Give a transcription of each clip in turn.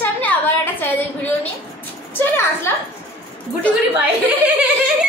সামনে আবার একটা চ্যালেঞ্জের ভিডিও নিয়ে চলে আসলাম। গুটি গুটি বাই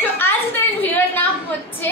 তো আজ তাদের ভিডিওর নাম হচ্ছে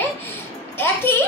একই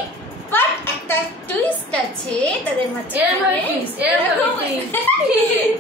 বাট একটা টুইস্ট আছে তাদের মাঝে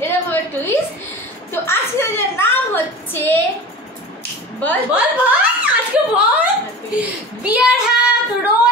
এরকম টুইস্ট তো আজকে নাম হচ্ছে বল। বল বল। আজকে বল। বিয়ার হ্যাপ রোল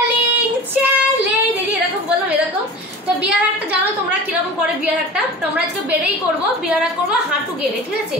তো বিয়ার হাকটা জানো তোমরা কীরকম করে বিয়ার হাকটা তোমরা আজকে বেড়েই করব বিয়ার হাক করব হাঁটু গেড়ে ঠিক আছে?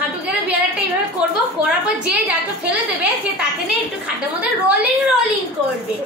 হাঁটু গেড়ে বিয়ার হাকটা এইভাবে করব করার পর যে যাকে ফেলে দেবে সে তাকে নিয়ে একটু খাটের মধ্যে রোলিং রোলিং করবে।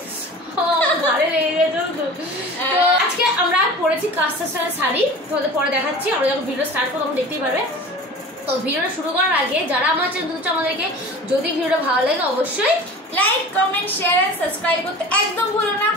তো। তো আজকে আমরা পরেছি কাস্টার শাড়ি তোমাদের পরে দেখাচ্ছি আমরা যখন ভিডিও স্টার্ট করব তখন দেখতেই পারবে। তো ভিডিওটা শুরু করার আগে যারা আমার চ্যানেল দুটো আমাদেরকে যদি ভিডিওটা ভালো লাগে অবশ্যই লাইক কমেন্ট শেয়ার সাবস্ক্রাইব করতে একদম ভুলো না।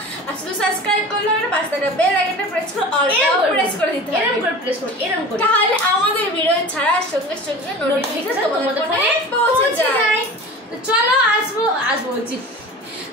পাঁচ টাকা বেল আইকনটা প্রেস করে এরকম প্রেস করে দিতে এরকম করে প্রেস করে এরকম করে। তাহলে আমাদের ভিডিও ছাড়ার সঙ্গে সঙ্গে নোটিফিকেশন তোমাদের ফোনে পৌঁছে যায়। তো চলো আসব আসব বলছি।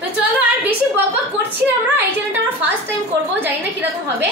তো চলো আর বেশি বক বক করছি আমরা এই চ্যানেলটা আমরা ফার্স্ট টাইম করব জানি না কীরকম হবে।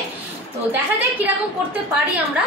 তো দেখা যাক কীরকম করতে পারি আমরা।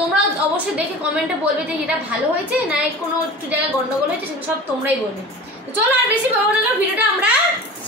তোমরা অবশ্যই দেখে কমেন্টে বলবে যে এটা ভালো হয়েছে না কোনো একটু জায়গায় গন্ডগোল হয়েছে সেটা সব তোমরাই বলবে। তো চলো আর বেশি বকবো না ভিডিওটা আমরা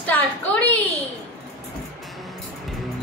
স্টার্ট করি।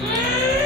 ভালো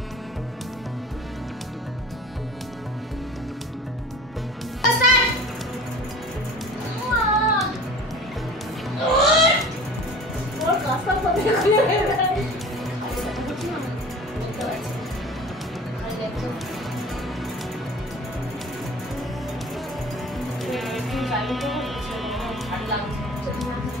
이런것들을잘나눌수없 죠.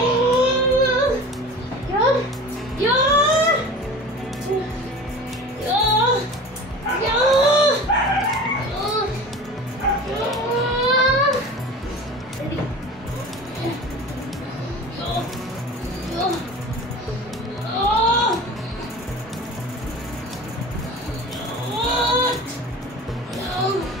嗯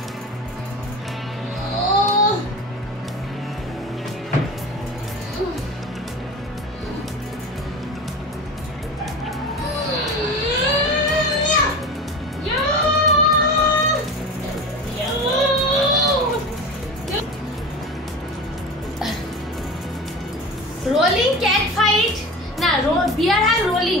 রোলিং ক্যাট ফাইট না বিয়ার আর রোলিং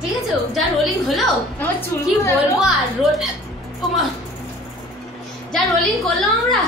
ঠিক আছে? যা রোলিং হলো আমার চুল কি বলব আর রোল ওমা যা রোলিং করলাম আমরা।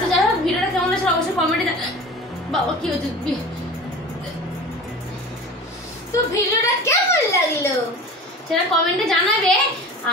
তো যাই হোক ভিডিওটা কেমন লাগছে অবশ্যই কমেন্টে বাবা কি হচ্ছে তো ভিডিওটা কেমন লাগল? সেটা কমেন্টে জানাবে।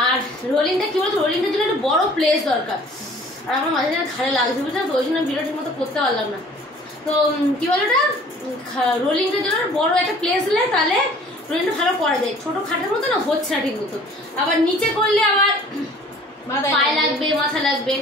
আর রোলিংটা কি বলতো? রোলিংটার জন্য একটা বড় প্লেস দরকার। আর আমার মাঝে মাঝে ঘাড়ে লাগছে বুঝলে তো? ওই জন্য ভিডিও ঠিক মতো করতে পারলাম না। তো কি বলো ওটা রোলিংটার জন্য বড় একটা প্লেস হলে তাহলে রোলিংটা ভালো করা যায়। ছোট খাটের মতো না হচ্ছে না ঠিক মতো। আবার নিচে করলে আবার পায়ে লাগবে। মাথা লাগবে।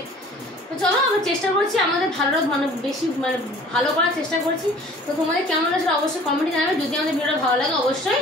তো চলো আমরা চেষ্টা করছি আমাদের ভালো মানে বেশি মানে ভালো করার চেষ্টা করছি। তো তোমাদের কেমন লাগছে অবশ্যই কমেন্টে জানাবে। যদি আমাদের ভিডিওটা ভালো লাগে অবশ্যই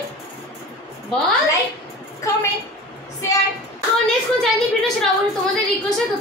বল। লাইক কমেন্ট শেয়ার তো নেক্সট কোন চ্যানেল ভিডিও সেটা অবশ্যই তোমাদের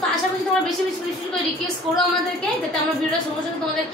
তো আশা করছি তোমরা বেশি বেশি বেশি করে রিকোয়েস্ট করো আমাদেরকে, যাতে আমরা ভিডিওটা সঙ্গে সঙ্গে তোমাদের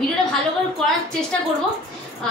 ভিডিওটা ভালো করে করার চেষ্টা করব।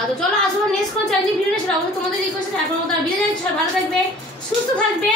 তো চলো আসলে নেক্সট কোন চ্যালেঞ্জিং ভিডিও সেটা অবশ্যই তোমাদের রিকোয়েস্ট এখন মতো বিদায় যাচ্ছি সবাই ভালো থাকবে, সুস্থ থাকবে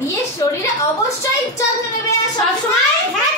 নিজের শরীরে অবশ্যই যত্ন নেবে। সবসময় হ্যাপি